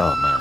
ต่อมา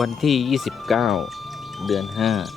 วันที่ 29 เดือน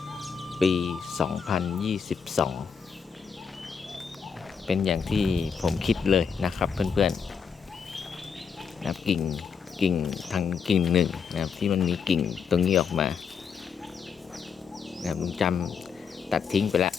5 ปี 2022 เป็นอย่างที่ผมคิดเลยนะครับเพื่อนๆนะกิ่งกิ่งทางกิ่งหนึ่งนะครับที่มันมีกิ่งตรงนี้ออกมานะครับลุงจำตัดทิ้งไปแล้ว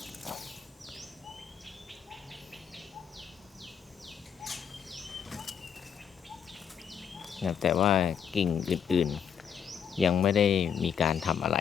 นะครับแต่ว่ากิ่งอื่นๆ ยังไม่ได้มีการทำอะไร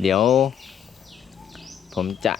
เดี๋ยวผมจะ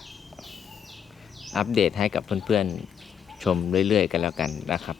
อัปเดตให้กับเพื่อนๆ ชมเรื่อยๆ กันแล้วกันนะครับ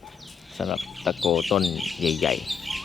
สำหรับตะโกต้นใหญ่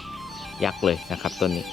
ๆ ยักษ์เลยนะครับต้นนี้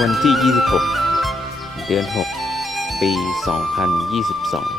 วันที่ 26 เดือน 6 ปี 2022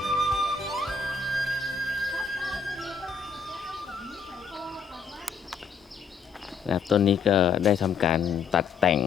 นะครับต้นนี้ก็ได้ทำการตัดแต่ง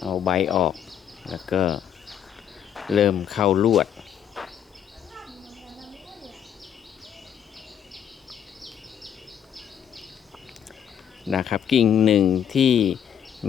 เอาใบออกแล้วก็เริ่มเข้าลวด นะครับกิ่งหนึ่งที่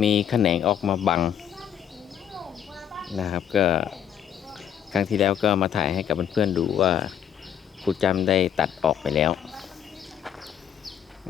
มีแขนงออกมาบังนะครับก็ครั้งที่แล้วก็มาถ่ายให้กับเพื่อนๆดูว่าครูจำได้ตัดออกไปแล้ว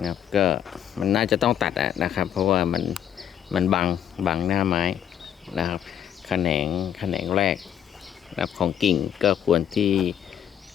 นะครับก็มันน่าจะต้องตัดอะนะครับ เพราะว่ามันมันบังบังหน้าไม้นะครับแขนงแขนงแรกนะครับของกิ่งก็ควรที่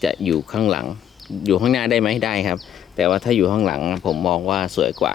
จะอยู่ข้างหลัง อยู่ข้างหน้าได้ไหมได้ครับ แต่ว่าถ้าอยู่ข้างหลังผมมองว่าสวยกว่า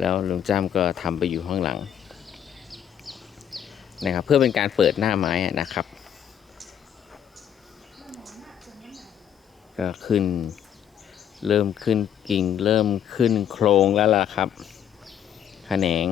แล้วลุงจ้ำก็ทำไปอยู่ข้างหลังนะครับ เพื่อเป็นการเปิดหน้าไม้นะครับ ก็ขึ้น เริ่มขึ้นกิ่งเริ่มขึ้นโครงแล้วล่ะครับแขนง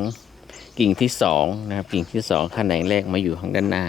กิ่งที่สองนะครับ กิ่งที่สองแขนงแรกมาอยู่ข้างด้านหน้า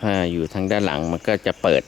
ถ้าอยู่ทางด้านหลังมันก็จะเปิด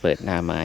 เปิดหน้าไม้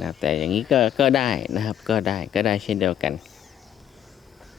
นะแต่อย่างนี้ก็ก็ได้นะครับก็ได้ก็ได้เช่นเดียวกัน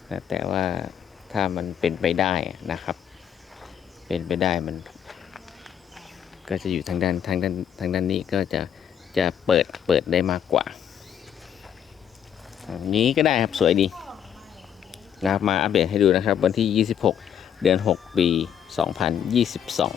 นะแต่ว่าถ้ามันเป็นไปได้นะครับ เป็นไปได้มัน ก็จะอยู่ทางด้านทางด้านทางด้านนี้ก็จะจะเปิดเปิดได้มากกว่าแบบนี้ก็ได้ครับสวยดีนะครับมาอัปเดตให้ดูนะครับ วันที่ 26 เดือน 6 ปี 2022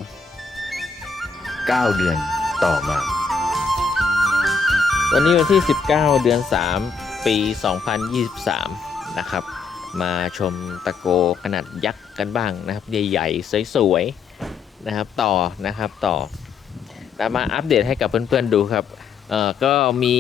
9 เดือนต่อมา วันนี้วันที่ 19 เดือน 3 ปี 2023 นะครับ มาชมตะโกขนาดยักษ์กันบ้างนะครับ ใหญ่ ๆ สวย ๆ นะครับต่อนะครับต่อ แต่มาอัปเดตให้กับเพื่อนๆดูครับเอ่อก็มี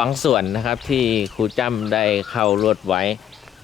บางส่วนนะครับที่ครูจ้ำได้เข้ารวดไว้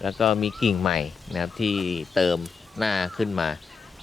แล้วก็มีกิ่งใหม่นะครับที่เติมหน้าขึ้นมา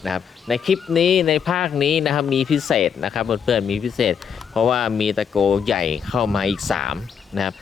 นะครับในคลิปนี้ในภาคนี้นะครับมีพิเศษนะครับเพื่อนๆมีพิเศษ เพราะว่ามีตะโกใหญ่เข้ามาอีก3นะครับ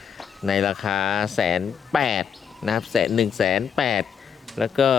ในราคาแสนแปดนะครับแสนหนึ่งแสนแปดแล้วก็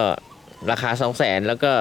ราคา2 0 0แสนแล้วก็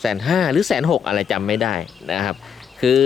แสนห้าหรือแสนหกอะไรจำไม่ได้นะครับ คือ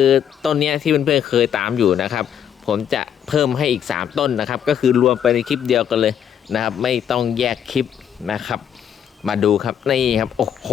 ต้นนี้ที่เพื่อนๆเคยตามอยู่นะครับ ผมจะเพิ่มให้อีก 3 ต้นนะครับ ก็คือรวมไปในคลิปเดียวกันเลยนะครับ ไม่ต้องแยกคลิปนะครับ มาดูครับนี่ครับโอ้โห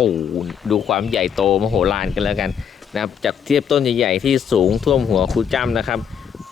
ดูความใหญ่โตมโหฬารกันแล้วกันนะครับจากเทียบต้นใหญ่ๆที่สูงท่วมหัวครูจ้ำนะครับ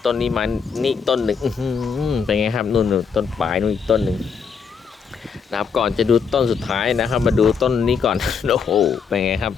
ต้นนี้มันนี่ต้นหนึ่งเป็นไงครับนู่นต้นปลายนู่นอีกต้นหนึ่งนะครับก่อนจะดูต้นสุดท้ายนะครับ มาดูต้นนี้ก่อนโอ้โหเป็นไงครับ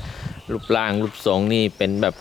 รูปร่างรูปทรงนี่เป็นแบบ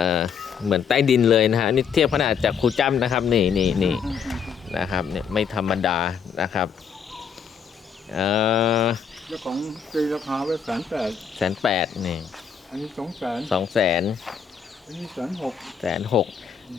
เอ่อเหมือนใต้ดินเลยนะฮะนี่เทียบขนาดจากครูจ้ำนะครับนี่นี่นี่นะครับเนี่ยไม่ธรรมดานะครับเอ่อเจ้าของตีราคาไว้แสนแปดแสนแปดนี่อันนี้สองแสนสองแสนอันนี้แสนหกแสนหก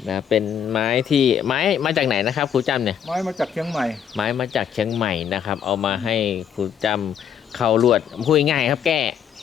นะเป็นไม้ที่ไม้มาจากไหนนะครับครูจ้ำเนี่ยไม้มาจากเชียงใหม่ ไม้มาจากเชียงใหม่นะครับ เอามาให้ครูจำเข้าลวดพูดง่ายๆครับ แก้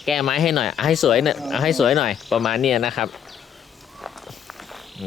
แก้ไม้ให้หน่อยเอาให้สวยหน่อยเอาให้สวยหน่อยประมาณเนี้ยนะครับ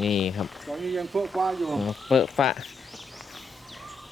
นี่ครับตอนนี้ยังเพิ่มกว่าอยู่เปอะปะ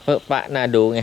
เปอะปะน่าดูไง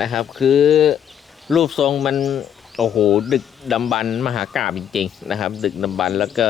นะครับ คือรูปทรงมัน โอ้โห ดึกดำบรรพ์มหากราบจริง ๆ นะครับ ดึกดำบรรพ์แล้วก็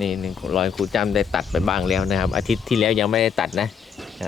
นี่หนึ่งรอยครูจำได้ตัดไปบ้างแล้วนะครับ อาทิตย์ที่แล้วยังไม่ได้ตัดนะ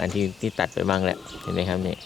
อาทิตย์ที่ตัดไปบ้างแล้วเห็นไหมครับนี่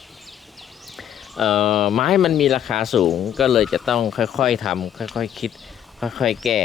เอ่อไม้มันมีราคาสูงก็เลยจะต้องค่อยๆทำค่อยๆคิด ค่อยๆแก้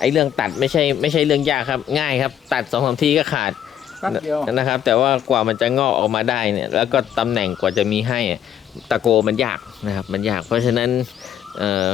ไอ้เรื่องตัดไม่ใช่ไม่ใช่เรื่องยากครับ ง่ายครับ ตัดสองสามทีก็ขาดแป๊บเดียวนะครับ แต่ว่ากว่ามันจะงอกออกมาได้เนี่ย แล้วก็ตำแหน่งกว่าจะมีให้อะตะโกมันยากนะครับ มันยาก เพราะฉะนั้นเอ่อ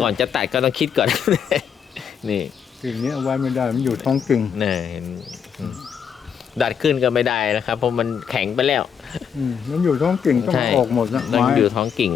ก่อนจะตัดก็ต้องคิดก่อน นี่กิ่งนี้เอาไว้ไม่ได้มันอยู่ท้องกิ่งนี่เห็นอืมดัดขึ้นก็ไม่ได้นะครับ เพราะมันแข็งไปแล้วอืมมันอยู่ท้องกิ่งต้องใช่เอาออกหมดนะต้องไม้อยู่ท้องกิ่ง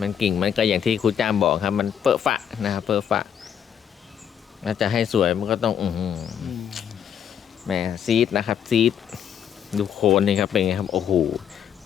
มันกิ่งมันก็อย่างที่ครูจ้ามบอกครับ มันเปอะฝะนะครับเปอะฝะถ้าจะให้สวยมันก็ต้องอือหืออืมแหมซีดนะครับ ซีด ดูโคนนี่ครับเป็นไงครับ โอ้โห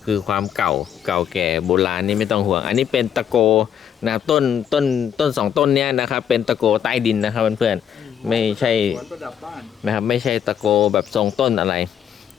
คือความเก่าเก่าแก่โบราณนี่ไม่ต้องห่วง อันนี้เป็นตะโกนะครับต้นต้นต้นสองต้นเนี้ยนะครับ เป็นตะโกใต้ดินนะครับเพื่อนๆไม่ใช่สวนประดับบ้านนะครับ ไม่ใช่ตะโกแบบทรงต้นอะไร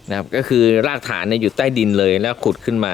นะครับ ก็คือรากฐานเนี่ยอยู่ใต้ดินเลยแล้วขุดขึ้นมา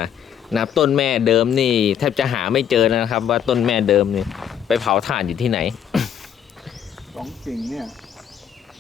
นะครับต้นแม่เดิมนี่แทบจะหาไม่เจอนะครับ ว่าต้นแม่เดิมนี่ไปเผาถ่านอยู่ที่ไหน สองกิ่งเนี่ย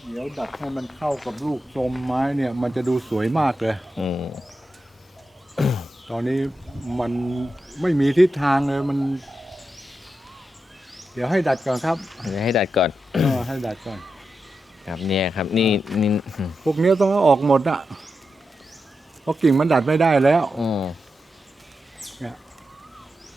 เดี๋ยวดัดให้มันเข้ากับลูกทรงไม้เนี่ย มันจะดูสวยมากเลย อืมตอนนี้มันไม่มีทิศทางเลยมัน เดี๋ยวให้ดัดก่อนครับเดี๋ยวให้ดัดก่อน เออให้ดัดก่อน ครับเนี่ยครับ นี่นี่พวกนี้ต้องเอาออกหมดอะเพราะกิ่งมันดัดไม่ได้แล้ว อืมเนี่ย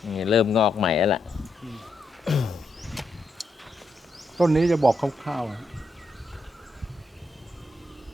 นี่เริ่มงอกใหม่แล้วล่ะ ต้นนี้จะบอกคร่าวๆอะ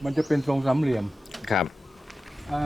มันจะเป็นทรงสามเหลี่ยม ครับ อ่า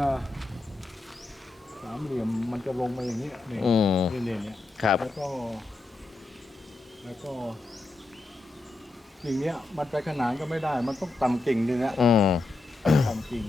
สามเหลี่ยมมันจะลงมาอย่างนี้นี่อืมนี่นี่เนี่ยครับ แล้วก็ แล้วก็กิ่งเนี้ย มันไปขนานก็ไม่ได้ มันต้องต่ำกิ่งนึงอะอืมต่ำกิ่ง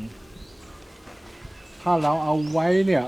ถ้าเราเอาไว้เนี่ย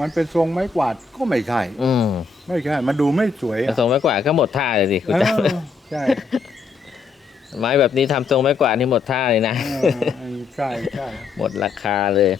มันเป็นทรงไม้กวาดก็ไม่ใช่อืมไม่ใช่ มันดูไม่สวยแต่อะทรงไม้กวาดก็หมดท่าเลยสิคุณเอจ้าอใช่ไม้แบบนี้ทำทรงไม้กวาดนี่หมดท่าเลยนะ เออไอ้ใช่ใช่หมดราคาเลย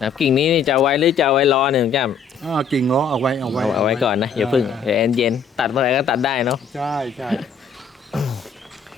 นะครับกิ่งนี้นี่จะเอาไว้หรือจะเอาไว้ล้อเนี่ยคุณจ้าอ่ากิ่งล้อเอาไว้เอาไว้เอาเอาไว้ก่อนนะอย่าเพึ่งเดี๋ยวเย็นๆตัดเมื่อไหร่ก็ตัดได้เนาะใช่ใช่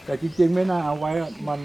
แต่จริงๆไม่น่าเอาไว้อะมัน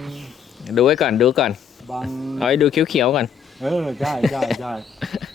ดูไว้ก่อนดูก่อนบาง เอาไว้ดูเขียวๆก่อน เออใช่ใช่ใช่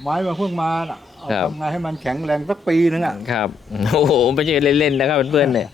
ไม้มาเพิ่งมาน่ะเอาครับ ทำไงให้มันแข็งแรงสักปีนึงอะครับโอ้โหไม่ใช่เล่นๆนะครับเพื่อนๆเนี่ย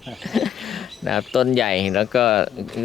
นะครับต้นใหญ่แล้วก็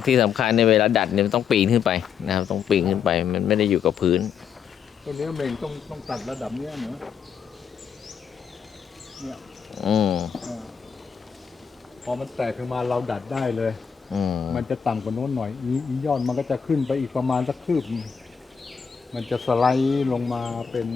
ที่สำคัญในเวลาดัดเนี่ยมันต้องปีนขึ้นไปนะครับต้องปีนขึ้นไป มันไม่ได้อยู่กับพื้นตัวเนี้ยเมงต้องต้องตัดระดับเนี้ยเนอะเนี่ยอืมเออพอมันแตกขึ้นมาเราดัดได้เลย อืมมันจะต่ำกว่าโน้นหน่อยอีอียอดมันก็จะขึ้นไปอีกประมาณสักคืบหนึ่ง มันจะสไลด์ลงมาเป็น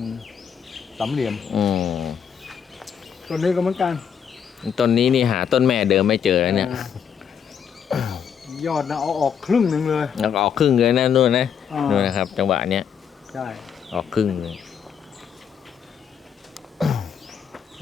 สามเหลี่ยมอืมตัวนี้ก็เหมือนกันต้นนี้นี่หาต้นแม่เดิมไม่เจอแล้วเนี่ยเออยอดนะเอาออกครึ่งหนึ่งเลย แล้วก็ออกครึ่งเลยนะนู่นนะอ่านู่นนะครับ จังหวะเนี้ยใช่ออกครึ่งเลย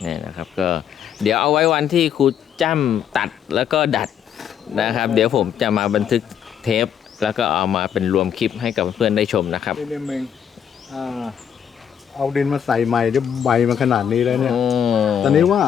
เนี่ยนะครับ ก็ เดี๋ยวเอาไว้วันที่ครูจ้ำตัดแล้วก็ดัดนะครับ เดี๋ยวผมจะมาบันทึกเทป แล้วก็เอามาเป็นรวมคลิปให้กับเพื่อนๆได้ชมนะครับนี่เนี่ยเมงอ่าเอาดินมาใส่ใหม่เดี๋ยวใบมันขนาดนี้แล้วเนี่ยอืมตอนนี้ว่า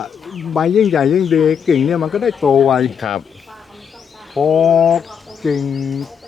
ใบยิ่งใหญ่ยิ่งดีกิ่งเนี่ยมันก็ได้โตไวครับ พอกิ่ง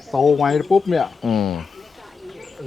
โตไวปุ๊บเนี่ยอืม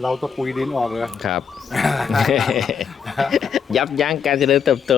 เราตะปุยดินออกเลยครับ ยับยั้งการเจริญเติบโต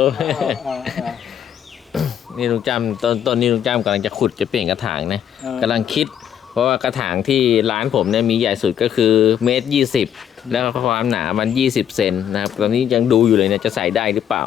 นี่ลุงจ้ำต้นต้นนี้ลุงจ้ำกำลังจะขุดจะเปลี่ยนกระถางนะกำลังคิด เพราะว่ากระถางที่ร้านผมเนี่ยมีใหญ่สุดก็คือเมตรยี่สิบแล้วก็ความหนามันยี่สิบเซนนะครับ ตอนนี้ยังดูอยู่เลยเนี่ยจะใส่ได้หรือเปล่า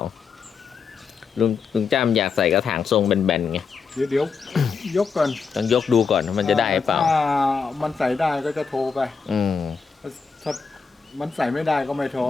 ลุงลุงจ้ำอยากใส่กระถางทรงแบนๆไงเดี๋ยวเดี๋ยว ยกก่อนต้องยกดูก่อนว่ามันจะได้หรือเปล่า ถ้ามันใส่ได้ก็จะโทรไปอืม ถ้ามันใส่ไม่ได้ก็ไม่โทร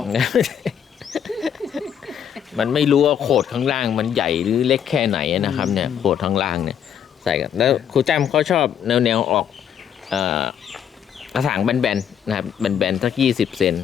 มันไม่รู้ว่าโขดข้างล่างมันใหญ่หรือเล็กแค่ไหนนะครับเนี่ยโขดข้างล่างเนี่ย ใส่กันแล้วครูจ้ำเขาชอบแนวแนวๆออกเอ่อกระถางแบนๆนะครับแบนๆสักยี่สิบเซน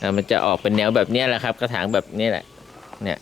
อ่ามันจะออกเป็นแนวแบบเนี้ยแหละครับ กระถางแบบนี้แหละเนี่ย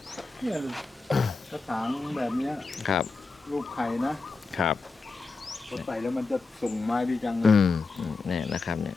กระถางแบบเนี้ยครับรูปไข่นะครับ พอใส่แล้วมันจะส่งไม้ดีจังเลยอืมอืมเนี่ยนะครับเนี่ย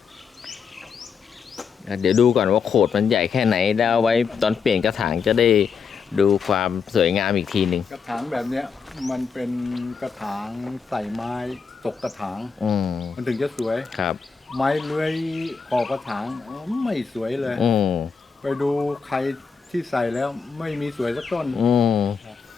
อะเดี๋ยวดูก่อนว่าโขดมันใหญ่แค่ไหนแล้วเอาไว้ตอนเปลี่ยนกระถางจะได้ดูความสวยงามอีกทีหนึ่งกระถางแบบเนี้ย มันเป็นกระถางใส่ไม้ตกกระถาง อืมมันถึงจะสวย ครับ ไม้เลื้อยขอบกระถางอ๋อไม่สวยเลย อืมไปดูใครที่ใส่แล้วไม่มีสวยสักต้นอืม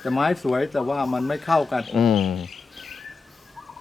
แต่ไม้สวยแต่ว่ามันไม่เข้ากัน อืม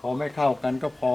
พอไม่เข้ากันก็พอ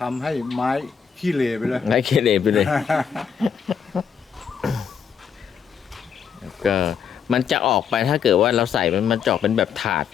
ทำให้ไม้ขี้เหร่ไปเลยไร้เคเลไปเลย ก็มันจะออกไปถ้าเกิดว่าเราใส่มันมันจะออกเป็นแบบถาด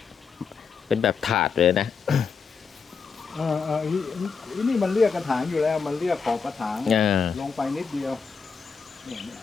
เป็นแบบถาดเลยนะเออเอออีอีนี่มันเรียกกระถางอยู่แล้ว มันเรียกขอบกระถางเออลงไปนิดเดียวเนี่ยเนี่ย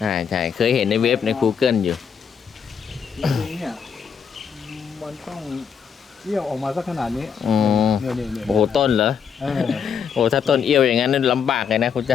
ใช่ใช่เคยเห็นในเว็บใน Google อยู่ จริงๆเนี่ยมันต้องเลี้ยวออกมาสักขนาดนี้อืมเนี่ยเนี่ยเนี่ยโอ้โหต้นเหรอ เออโอ้ถ้าต้นเอี้ยวอย่างนั้นลำบากเลยนะคุณจ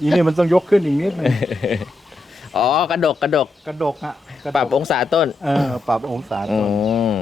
อีนี่มันต้องยกขึ้นอีกนิดหนึงำ อ๋อกระดกกระดกกระดกอะกะดกปรับองศาต้น เออปรับองศาอืต้นม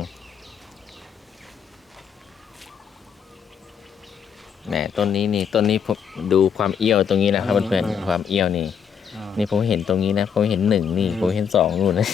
แหมต้นนี้นี่ต้นนี้ผมดูความเอี้ยวตรงนี้นะครับเพื่อนๆความเอี้ยวนี่ อ่านี่ผมเห็นตรงนี้นะผมเห็นหนึ่งนี่ผมเห็นสองนู่นนะ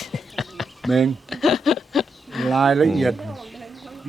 เมงรายละเอียด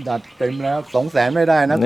ดัดเต็มแล้วสองแสนไม่ได้นะ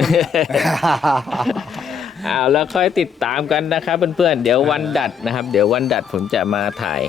เอาแล้วค่อยติดตามกันนะครับเพื่อนๆเดี๋ยววันดัดนะครับ เดี๋ยววันดัดผมจะมาถ่าย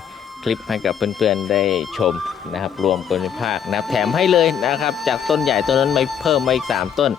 คลิปให้กับเพื่อนๆได้ชมนะครับ รวมกันเป็นภาคนะครับแถมให้เลยนะครับ จากต้นใหญ่ต้นนั้นมาเพิ่มมาอีกสามต้น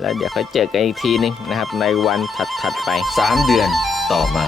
แล้วเดี๋ยวค่อยเจอกันอีกทีนึงนะครับ ในวันถัดๆไปสามเดือนต่อมา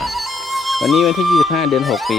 วันนี้วันที่ 25 เดือน 6 ปี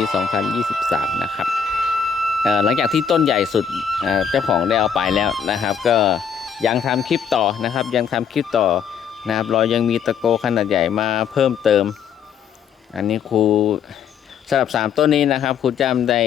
2023 นะครับเอ่อหลังจากที่ต้นใหญ่สุดเอ่อเจ้าของได้เอาไปแล้วนะครับ ก็ยังทำคลิปต่อนะครับ ยังทำคลิปต่อ นะครับเรายังมีตะโกขนาดใหญ่มาเพิ่มเติม อันนี้ครูสำหรับ 3 ต้นนี้นะครับครูจ้ำได้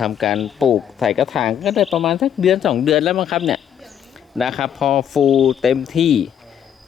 ทำการปลูกใส่กระถางก็ได้ประมาณสักเดือน 2 เดือนแล้วมั้งครับเนี่ยนะครับ พอฟูเต็มที่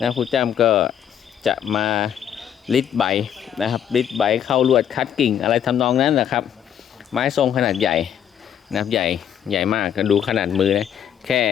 นะครูจ้ำก็จะมาลิดใบนะครับริดใบเข้าลวดคัดกิ่งอะไรทำนองนั้นนะครับ ไม้ทรงขนาดใหญ่นะครับใหญ่ใหญ่มากก็ดูขนาดมือนะแค่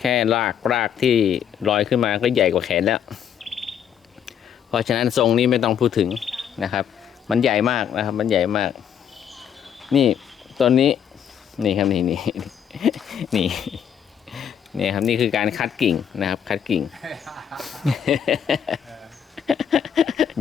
แค่รากรากที่ลอยขึ้นมาก็ใหญ่กว่าแขนแล้ว เพราะฉะนั้นทรงนี้ไม่ต้องพูดถึงนะครับ มันใหญ่มากนะครับ มันใหญ่มาก นี่ต้นนี้นี่ครับนี่นี่นี่นี่ครับนี่คือการคัดกิ่งนะครับ คัดกิ่ง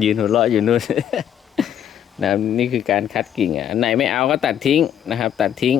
ยืนหัวเราะอยู่นู่นนะครับนี่คือการคัดกิ่งอะอันไหนไม่เอาก็ตัดทิ้งนะครับ ตัดทิ้ง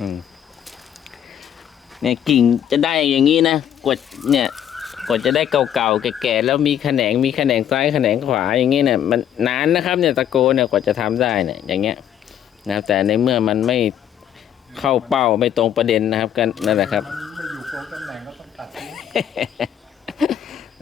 อืม เนี่ยกิ่งจะได้อย่างนี้นะกว่าเนี่ยกว่าจะได้เก่าๆแก่ๆแล้วมีแขนงมีแขนงซ้ายแขนงขวาอย่างนี้เนี่ยมันนานนะครับเนี่ยตะโกเนี่ยกว่าจะทำได้เนี่ยอย่างเงี้ยนะครับแต่ในเมื่อมันไม่เข้าเป้าไม่ตรงประเด็นนะครับกันนั่นแหละครับนไม่อยู่ตรงตำแหน่งก็ต้องตัดทิ้ง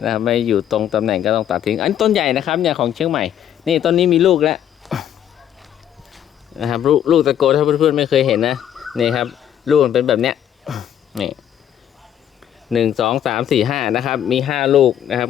นะครับไม่อยู่ตรงตำแหน่งก็ต้องตัดทิ้ง อันนต้นใหญ่นะครับเนี่ยของเชียงใหม่ นี่ต้นนี้มีลูกแล้วนะครับลูกลูกตะโกถ้าเพื่อนๆไม่เคยเห็นนะนี่ครับ ลูกมันเป็นแบบเนี้ย นี่หนึ่งสองสามสี่ห้านะครับ มีห้าลูกนะครับ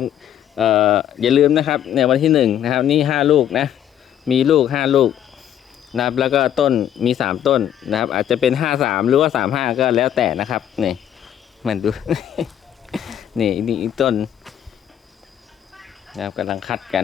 เอ่ออย่าลืมนะครับเนี่ยวันที่หนึ่งนะครับ นี่ห้าลูกนะ มีลูกห้าลูกนะครับแล้วก็ต้นมีสามต้นนะครับ อาจจะเป็นห้าสามหรือว่าสามห้าก็แล้วแต่นะครับนี่มันดู นี่นี่อีกต้นนะครับกำลังคัดกัน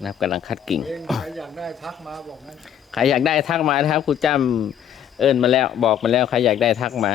นะครับกำลังคัดกิ่งเองใครอยากได้ทักมาบอกงั้นใครอยากได้ทักมานะครับครูจ้ำเอิญมาแล้วบอกมาแล้วใครอยากได้ทักมา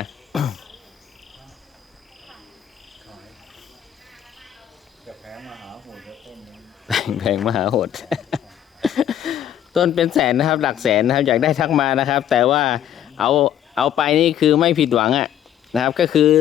จะแพ้มาหาโหดแล้วต้นนี้ แพงมหาโหด ต้นเป็นแสนนะครับ หลักแสนนะครับ อยากได้ทักมานะครับ แต่ว่าเอาเอาไปนี่คือไม่ผิดหวังอะนะครับ ก็คือ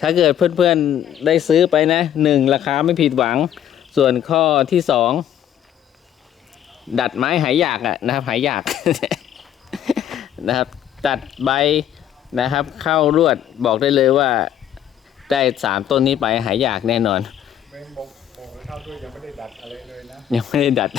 ถ้าเกิดเพื่อนๆได้ซื้อไปนะหนึ่งราคาไม่ผิดหวัง ส่วนข้อที่สองดัดไม้หายากอะนะครับ หายากนะครับ ตัดใบนะครับ เข้ารวดบอกได้เลยว่าได้สามต้นนี้ไปหายากแน่นอน ยังไม่ได้ดัด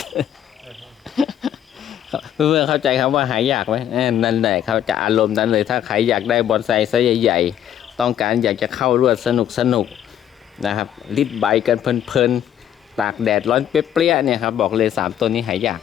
เพื่อนๆเข้าใจครับว่าหายากไหมนั่นแหละเขาจะอารมณ์นั้นเลยถ้าใครอยากได้บอนไซไซส์ใหญ่ๆต้องการอยากจะเข้ารวดสนุกสนุกๆนะครับริดใบกันเพลินๆตากแดดร้อนเปรี้ยๆเนี่ยครับบอกเลยสามตัวนี้หายาก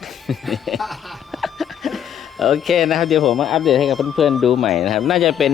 โอเคนะครับเดี๋ยวผมมาอัปเดตให้กับเพื่อนๆดูใหม่นะครับ น่าจะเป็น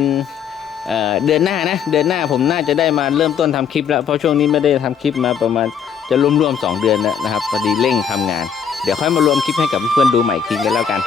เอ่อเดือนหน้านะ เดือนหน้าผมน่าจะได้มาเริ่มต้นทำคลิปแล้ว เพราะช่วงนี้ไม่ได้ทำคลิปมาประมาณ จะรวมๆสองเดือนแล้วนะครับพอดีเร่งทำงาน เดี๋ยวค่อยมารวมคลิปให้กับเพื่อนๆดูใหม่อีกทีกันแล้วกัน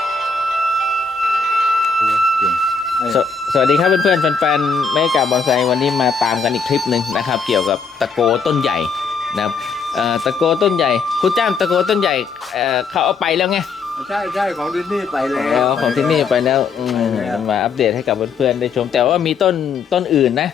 สวสวัสดีครับเพื่อนๆแฟนๆไม่กาบอนไซวันนี้มาตามกันอีกคลิปหนึ่งนะครับ เกี่ยวกับตะโกต้นใหญ่นะครับเอ่อตะโกต้นใหญ่คุณจ้ามตะโกต้นใหญ่เอ่อเขาเอาไปแล้วไงใช่ใช่ของดินนี่ไปแล้อ๋อวของที่นี่ไปแล้วอืมไปแล้วมาอัปเดตให้กับเพื่อนๆได้ชม แต่ว่ามีต้นต้นอื่นนะ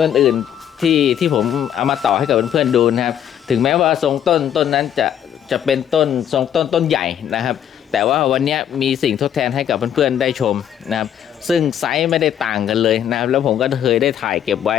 ต้นอื่นที่ที่ผมเอามาต่อให้กับเพื่อนๆดูนะครับ ถึงแม้ว่าทรงต้นต้นนั้นจะจะเป็นต้นทรงต้นต้นใหญ่นะครับ แต่ว่าวันนี้มีสิ่งทดแทนให้กับเพื่อนๆได้ชมนะครับ ซึ่งไซส์ไม่ได้ต่างกันเลยนะครับ แล้วผมก็เคยได้ถ่ายเก็บไว้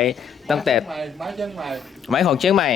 ตั้งแต่ไม้ไม้เชียงใหม่ไม้ของเชียงใหม่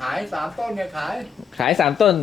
ขายสามต้นเนี่ยขาย ขายสามต้น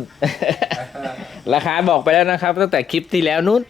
ราคาบอกไปแล้วนะครับ ตั้งแต่คลิปที่แล้วนู้น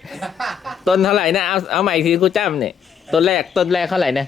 ต้นเท่าไหร่นะเอาเอาใหม่อีกทีกูจ้ำเนี่ยต้นแรกต้นแรกเท่าไหร่นะ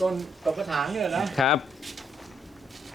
ต้นตบกระถางเนี่ยนะครับ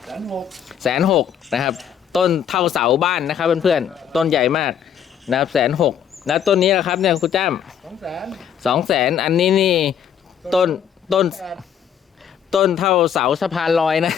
แสนหก แสนหกนะครับ ต้นเท่าเสาบ้านนะครับเพื่อนๆต้นใหญ่มากนะครับแสนหกแล้วต้นนี้นะครับเนี่ยคุณจ้สองแสนำสองแสนอันนี้นี่ต้นต้นแปดต้นเท่าเสาสะพานลอยนะ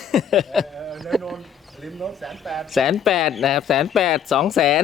เออเนินโนนริมโนนแสนแปดแสนแปดนะครับแสนแปดสองแสน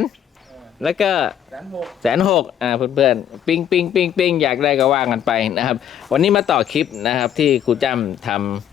แล้วก็แสนหกแสนหกอ่าเพื่อนๆปิ้งปิ้งปิ้งปิ้งอยากได้ก็ว่ากันไปนะครับ วันนี้มาต่อคลิปนะครับที่ครูจ้ำทำเอา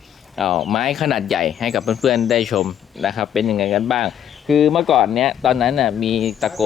ไม้ขนาดใหญ่ให้กับเพื่อนๆได้ชมนะครับ เป็นยังไงกันบ้าง คือเมื่อก่อนเนี้ยตอนนั้นน่ะมีตะโก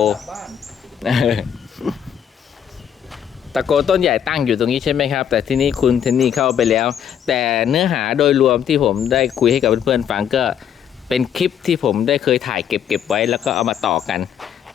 ตะโกต้นใหญ่ตั้งอยู่ตรงนี้ใช่ไหมครับ แต่ที่นี่คุณเทนนี่เข้าไปแล้ว แต่เนื้อหาโดยรวมที่ผมได้คุยให้กับเพื่อนๆฟังก็เป็นคลิปที่ผมได้เคยถ่ายเก็บเก็บไว้แล้วก็เอามาต่อกัน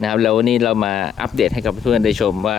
นะครับแล้ววันนี้เรามาอัปเดตให้กับเพื่อนๆได้ชมว่า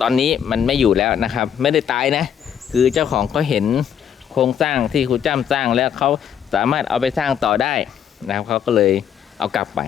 ตอนนี้มันไม่อยู่แล้วนะครับ ไม่ได้ตายนะ คือเจ้าของก็เห็น โครงสร้างที่ครูจ้ำสร้างแล้วเขาสามารถเอาไปสร้างต่อได้นะครับเขาก็เลยเอากลับไป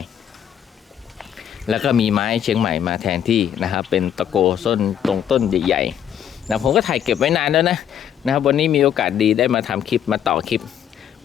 แล้วก็มีไม้เชียงใหม่มาแทนที่นะครับ เป็นตะโกส้นตรงต้นใหญ่ๆนะผมก็ถ่ายเก็บไว้นานแล้วนะนะครับวันนี้มีโอกาสดีได้มาทำคลิปมาต่อคลิป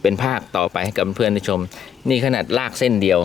เป็นภาคต่อไปให้กับเพื่อนได้ชม นี่ขนาดลากเส้นเดียว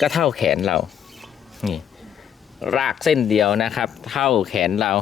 ก็เท่าแขนเรานี่รากเส้นเดียวนะครับ เท่าแขนเรา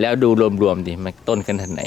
แล้วดูรวมๆดิมันต้นขนาดไหน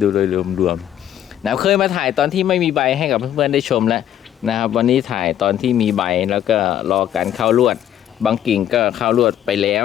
ดูโดยรวมๆนะเคยมาถ่ายตอนที่ไม่มีใบให้กับเพื่อนๆได้ชมแล้วนะครับ วันนี้ถ่ายตอนที่มีใบแล้วก็รอการเข้าลวด บางกิ่งก็เข้าลวดไปแล้ว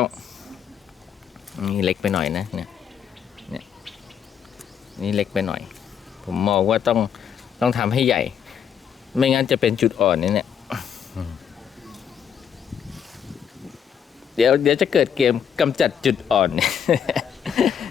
นี่เล็กไปหน่อยนะเนี่ยเนี่ยนี่เล็กไปหน่อย ผมมองว่าต้องต้องทำให้ใหญ่ ไม่งั้นจะเป็นจุดอ่อนนี่เนี่ยเดี๋ยวเดี๋ยวจะเกิดเกมกำจัดจุดอ่อน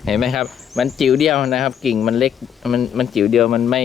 เห็นไหมครับมันจิ๋วเดียวนะครับ กิ่งมันเล็กมันมันจิ๋วเดียวมันไม่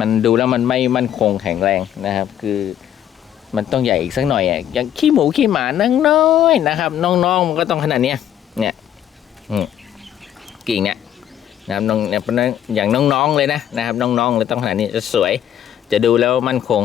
มันดูแล้วมันไม่มั่นคงแข็งแรงนะครับ คือมันต้องใหญ่อีกสักหน่อยอะอย่างขี้หมูขี้หมานังน้อยนะครับ น้องๆมันก็ต้องขนาดเนี้ยเนี่ยกิ่งเนี่ยนะครับน้องเนี่ยอย่างน้องๆเลยนะนะครับ น้องๆเลยต้องขนาดนี้จะสวย จะดูแล้วมั่นคง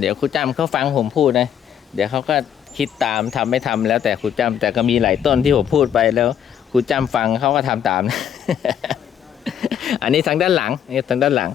เดี๋ยวครูจ้ำเขาฟังผมพูดนะ เดี๋ยวเขาก็ คิดตามทำไม่ทำแล้วแต่ครูจ้ำแต่ก็มีหลายต้นที่ผมพูดไปแล้วครูจ้ำฟังเขาก็ทำตามนะอันนี้ทางด้านหลังนี่ทางด้านหลัง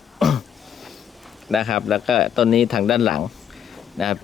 นะครับ แล้วก็ต้นนี้ทางด้านหลังนะครับ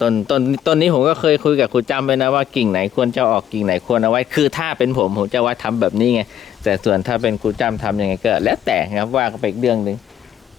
ต้นต้นต้นนี้ผมก็เคยคุยกับครูจ้ำไปนะว่ากิ่งไหนควรจะออกกิ่งไหนควรเอาไว้ คือถ้าเป็นผมผมจะว่าทำแบบนี้ไงแต่ส่วนถ้าเป็นครูจ้ำทำยังไงก็ แล้วแต่ครับว่าก็ไปอีกเรื่องหนึ่ง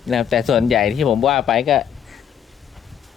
นะครับแต่ส่วนใหญ่ที่ผมว่าไปก็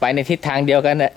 ไปในทิศทางเดียวกันนะ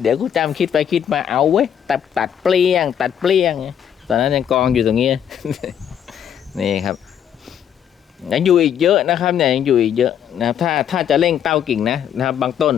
เดี๋ยวกูจำคิดไปคิดมาเอาเว้ยตัดตัดเปลี่ยง ตัดเปลี่ยง ตอนนั้นยังกองอยู่ตรงนี้ นี่ครับยังอยู่อีกเยอะนะครับเนี่ยยังอยู่อีกเยอะนะครับ ถ้าถ้าจะเร่งเต้ากิ่งนะนะครับ บางต้น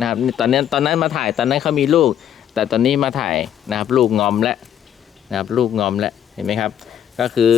นะครับตอนนี้ตอนนั้นมาถ่ายตอนนั้นเขามีลูก แต่ตอนนี้มาถ่ายนะครับ ลูกงอมแล้วนะครับ ลูกงอมแล้วเห็นไหมครับ ก็คือ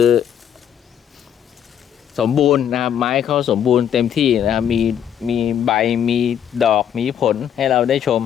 สมบูรณ์นะครับ ไม้เขาสมบูรณ์เต็มที่นะครับ มีมีใบมีดอกมีผลให้เราได้ชม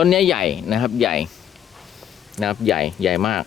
ต้นนี้ใหญ่นะครับใหญ่นะครับใหญ่ใหญ่มาก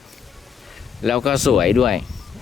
แล้วก็สวยด้วย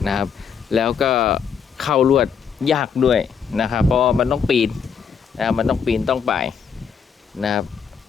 นะครับ แล้วก็เข้าลวดยากด้วยนะครับ เพราะมันต้องปีนนะครับมันต้องปีนต้องป่ายนะครับ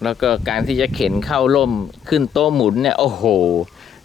แล้วก็การที่จะเข็นเข้าร่มขึ้นโต๊ะหมุนเนี่ยโอ้โห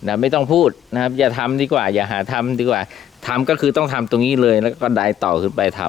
นะไม่ต้องพูดนะครับ อย่าทำดีกว่า อย่าหาทำดีกว่าทำก็คือต้องทำตรงนี้เลย แล้วก็ได้ต่อขึ้นไปท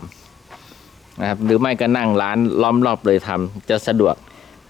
ำนะครับ หรือไม่ก็นั่งร้านล้อมรอบเลยทำจะสะดวก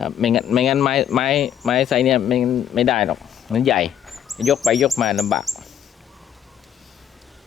ครับไม่งั้นไม่งั้นไม้ไม้ไม้ไซเนี่ยไม่ไม่ได้หรอกมันใหญ่ ยกไปยกมาลำบาก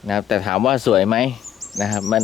นะครับ แต่ถามว่าสวยไหมนะครับ มัน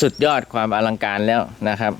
สุดยอดความอลังการแล้วนะครับ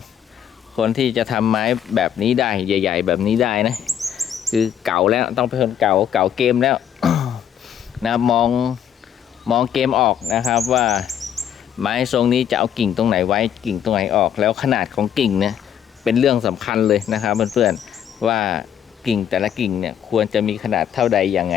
คนที่จะทำไม้แบบนี้ได้ใหญ่ ๆ แบบนี้ได้นะ คือเก่าแล้วต้องเป็นคนเก่าเก่าเกมแล้วนะมองมองเกมออกนะครับว่าไม้ทรงนี้จะเอากิ่งตรงไหนไว้กิ่งตรงไหนออกแล้วขนาดของกิ่งเนี่ย เป็นเรื่องสำคัญเลยนะครับเพื่อนๆว่ากิ่งแต่ละกิ่งเนี่ยควรจะมีขนาดเท่าใดยังไง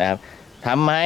นะครับทำไม้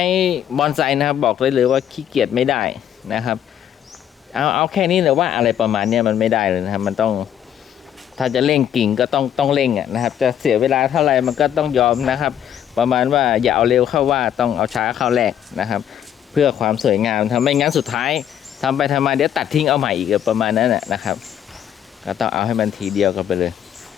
บอนไซนะครับบอกเลยเลยว่าขี้เกียจไม่ได้นะครับ เอาเอาแค่นี้เลยว่าอะไรประมาณนี้มันไม่ได้เลยนะครับ มันต้องถ้าจะเร่งกิ่งก็ต้องต้องเร่งอะนะครับ จะเสียเวลาเท่าไหร่มันก็ต้องยอมนะครับ ประมาณว่าอย่าเอาเร็วเข้าว่าต้องเอาช้าเข้าแรกนะครับ เพื่อความสวยงามทำไม่งั้นสุดท้ายทำไปทำมาเดี๋ยวตัดทิ้งเอาใหม่อีกประมาณนั้นนะครับ ก็ต้องเอาให้มันทีเดียวกันไปเลย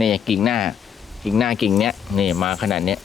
นี่กิ่งหน้า กิ่งหน้ากิ่งเนี้ยนี่มาขนาดเนี้ย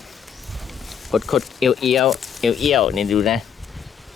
คดคดเอียวเอียวเอียวเอียวนี่ดูนะ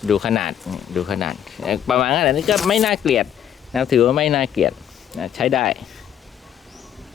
ดูขนาดดูขนาด ประมาณขนาดนี้ก็ไม่น่าเกลียดนะถือว่าไม่น่าเกลียดนะใช้ได้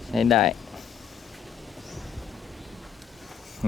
ใช้ได้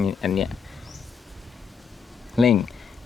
นี่อันเนี้ยเร่ง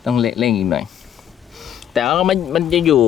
ต้องเร่งเร่งอีกหน่อย แต่ว่ามันมันจะอยู่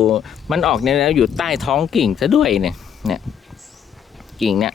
มันออกเนี่ยแล้วอยู่ใต้ท้องกิ่งซะด้วยเนี่ย เนี่ยกิ่งเนี่ย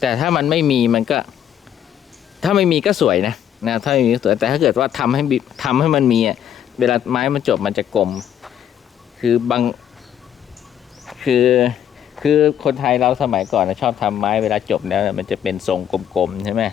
แต่ถ้ามันไม่มีมันก็ ถ้าไม่มีก็สวยนะนะถ้าไม่มีก็สวยแต่ถ้าเกิดว่าทำให้มีทำให้มันมีอะเวลาไม้มันจบมันจะกลม คือบางคือคือคนไทยเราสมัยก่อนนะชอบทำไม้เวลาจบแล้วมันจะเป็นทรงกลมๆใช่ไหม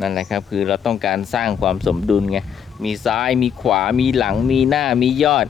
นั่นแหละครับ คือเราต้องการสร้างความสมดุลไงมีซ้ายมีขวามีหลังมีหน้ามียอด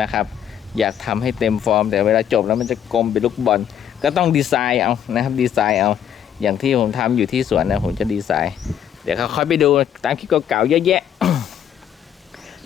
นะครับ อยากทำให้เต็มฟอร์ม แต่เวลาจบแล้วมันจะกลมเป็นลูกบอล ก็ต้องดีไซน์เอานะครับดีไซน์เอาอย่างที่ผมทำอยู่ที่สวนนะผมจะดีไซน์ เดี๋ยวเขาค่อยไปดูตามคลิปเก่าๆเยอะแยะ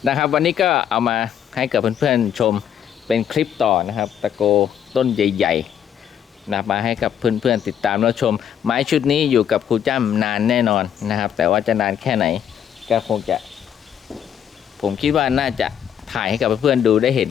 นะครับ วันนี้ก็เอามาให้กับเพื่อนๆชมเป็นคลิปต่อนะครับ ตะโกต้นใหญ่ๆนะมาให้กับเพื่อนๆติดตามแล้วชม ไม้ชุดนี้อยู่กับครูจ้ำนานแน่นอนนะครับ แต่ว่าจะนานแค่ไหนก็คงจะ ผมคิดว่าน่าจะ ถ่ายให้กับเพื่อนๆดูได้เห็น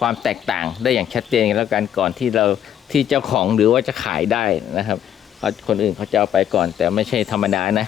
ความแตกต่างได้อย่างชัดเจนแล้วกันก่อนที่เราที่เจ้าของหรือว่าจะขายได้นะครับเพราคนอื่นเขาจะเอาไปก่อน แต่ไม่ใช่ธรรมดานะ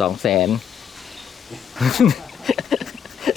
สองแสน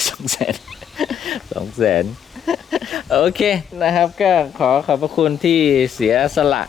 สองแสนสองแสนโอเคนะครับ ก็ขอขอบพระคุณที่เสียสละ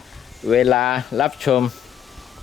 เวลารับชม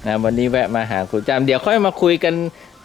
นะวันนี้แวะมาหาครูจ้ำเดี๋ยวค่อยมาคุยกัน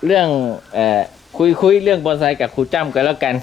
เรื่องเอ่อ คุยคุยเรื่องบอนไซกับครูจ้ำกันแล้วกัน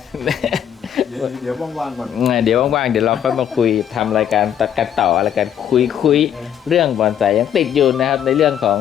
เดี๋ยวเดี๋ยวว่างๆก่อนเดี๋ยวว่างๆเดี๋ยวเราค่อยมาคุยทำรายการตัดกันต่ออะไรกันคุยคุยเรื่องบอนไซยังติดอยู่นะครับ ในเรื่องของ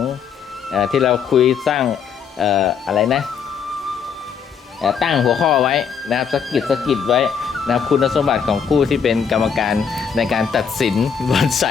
เออที่เราคุยสร้างเอ่ออะไรนะเอ่อตั้งหัวข้อไว้นะครับสกกิดสกกิดไว้นะครับคุณสมบัติของผู้ที่เป็นกรรมการในการตัดสินบอนไซ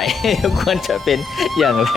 ควรจะเป็นอย่างไร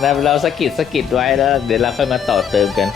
นะครับเราสกกิดสกกิดไว้แล้ว เดี๋ยวเราค่อยมาต่อเติมกัน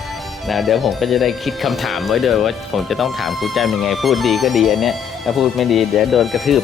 นะเดี๋ยวผมก็จะได้คิดคำถามไว้ด้วยว่าผมจะต้องถามครูจ้ายังไง พูดดีก็ดีอันเนี้ยถ้าพูดไม่ดีเดี๋ยวโดนกระทืบ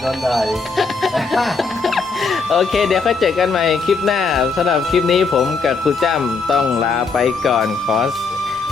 โดนได้โอเค เดี๋ยวค่อยเจอกันใหม่คลิปหน้าสำหรับคลิปนี้ผมกับครูจ้ำต้องลาไปก่อนขอ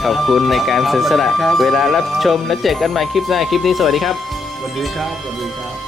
ขอบคุณในการเสียสละเวลารับชมแล้วเจอกันใหม่คลิปหน้าคลิปนี้สวัสดีครับสวัสดีครับสวัสดีครับ